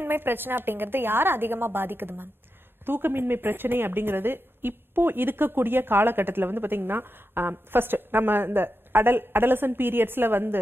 தூக்கமின்மை பிரச்சனை அப்படிங்கிறது யார் அதிகமா பாதிக்குது மேம் தூக்கமின்மை பிரச்சனை அப்படிங்கிறது இப்போ இருக்கக்கூடிய காலகட்டத்தில் வந்து பார்த்தீங்கன்னா ஃபர்ஸ்ட் நம்ம இந்த அடல் அடலசன் பீரியட்ஸில் வந்து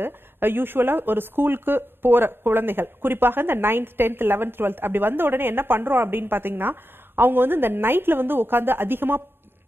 யூஸ்வலாக ஒரு ஸ்கூலுக்கு போகிற குழந்தைகள் குறிப்பாக இந்த நைன்த் டென்த் லெவன்த் டுவெல்த் அப்படி வந்த உடனே என்ன பண்ணுறோம் அப்படின்னு பார்த்தீங்கன்னா அவங்க வந்து இந்த நைட்டில் வந்து உட்காந்து அதிகமாக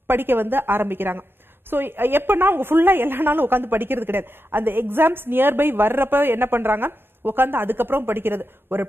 படிக்க வந்து ஆரம்பிக்கிறாங்க. ஸோ எப்படின்னா அவங்க ஃபுல்லாக எல்லா நாளும் உட்காந்து படிக்கிறது கிடையாது. அந்த எக்ஸாம்ஸ் நியர்பை வர்றப்ப என்ன பண்ணுறாங்க உட்காந்து அதுக்கப்புறம் படிக்கிறது. ஒரு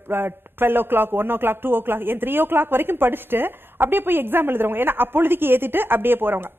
twelve o'clock one o'clock two o'clock and three o'clock வரைக்கும் படிச்சுட்டு அப்படியே போய் எக்ஸாம் எழுதுறவங்க. ஏன்னா அப்பொழுதுக்கு ஏற்றிட்டு அப்படியே போகிறவங்க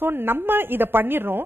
ஸோ நம்ம இதை பண்ணிடுறோம்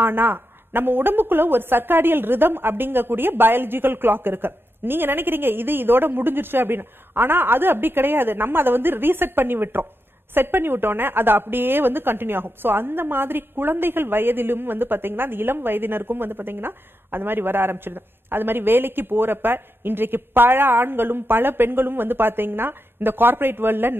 ஆனால் நம்ம உடம்புக்குள்ள ஒரு சர்க்காடியல் ரிதம் அப்படிங்கக்கூடிய பயாலஜிக்கல் கிளாக் இருக்கு. நீங்க நினைக்கிறீங்க இது இதோட முடிஞ்சிருச்சு அப்படின்னு. ஆனா அது அப்படி கிடையாது. நம்ம அதை வந்து ரீசெட் பண்ணி விட்டுறோம். செட் பண்ணி விட்டோன்னே அது அப்படியே வந்து கண்டினியூ ஆகும். ஸோ அந்த மாதிரி குழந்தைகள் வயதிலும் வந்து பார்த்தீங்கன்னா அந்த இளம் வயதினருக்கும் வந்து பார்த்தீங்கன்னா அது மாதிரி வர ஆரம்பிச்சிருது. அது மாதிரி வேலைக்கு போறப்ப இன்றைக்கு பல ஆண்களும் பல பெண்களும் வந்து பார்த்தீங்கன்னா இந்த கார்ப்பரேட் வேர்ல்டில்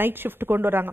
நைட் ஷிஃப்ட் கொண்டு வராங்க.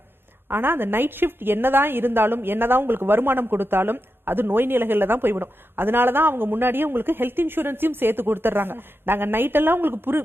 ஆனால் அந்த நைட் ஷிஃப்ட் என்னதான் இருந்தாலும் என்னதான் உங்களுக்கு வருமானம் கொடுத்தாலும் அது நோய் நிலைகளில் தான் போய்விடும். அதனால தான் அவங்க முன்னாடியே உங்களுக்கு ஹெல்த் இன்சூரன்ஸையும் சேர்த்து கொடுத்துட்றாங்க. நாங்கள் நைட்டெல்லாம் உங்களுக்கு புரி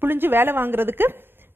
புளிஞ்சு வேலை வாங்குறதுக்கு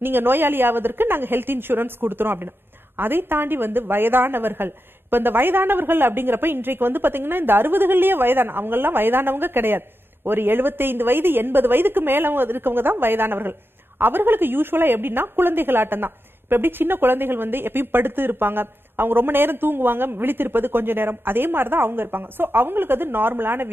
நீங்கள் நோயாளி ஆவதற்கு நாங்கள் ஹெல்த் இன்சூரன்ஸ் கொடுத்துறோம் அப்படின்னு. அதை தாண்டி வந்து வயதானவர்கள். இப்போ இந்த வயதானவர்கள் அப்படிங்கிறப்ப இன்றைக்கு வந்து பார்த்தீங்கன்னா இந்த அறுபதுகள்லேயே வயதான அவங்கெல்லாம் வயதானவங்க கிடையாது. ஒரு 75 வயது எண்பது வயதுக்கு மேலே இருக்கவங்க தான் வயதானவர்கள். அவர்களுக்கு யூஸ்வலாக எப்படின்னா குழந்தைகள் ஆட்டம் தான் இப்போ எப்படி சின்ன குழந்தைகள் வந்து எப்பயும் படுத்து இருப்பாங்க. அவங்க ரொம்ப நேரம் தூங்குவாங்க விழித்திருப்பது கொஞ்ச நேரம். அதே மாதிரி தான் அவங்க இருப்பாங்க. ஸோ அவங்களுக்கு அது நார்மலான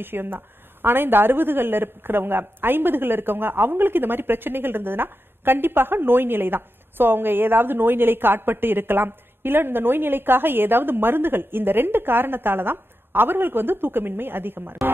விஷயம் தான் இந்த அறுபதுகளில் இருக்கிறவங்க ஐம்பதுகளில் இருக்கவங்க அவங்களுக்கு இந்த மாதிரி பிரச்சனைகள் இருந்ததுன்னா கண்டிப்பாக நோய் நிலை தான் சோ அவங்க ஏதாவது நோய் நிலைக்கு ஆட்பட்டு இருக்கலாம். இல்ல இந்த நோய் நிலைக்காக ஏதாவது மருந்துகள் இந்த ரெண்டு காரணத்தால தான் அவர்களுக்கு வந்து தூக்கமின்மை அதிகமா இருக்கு.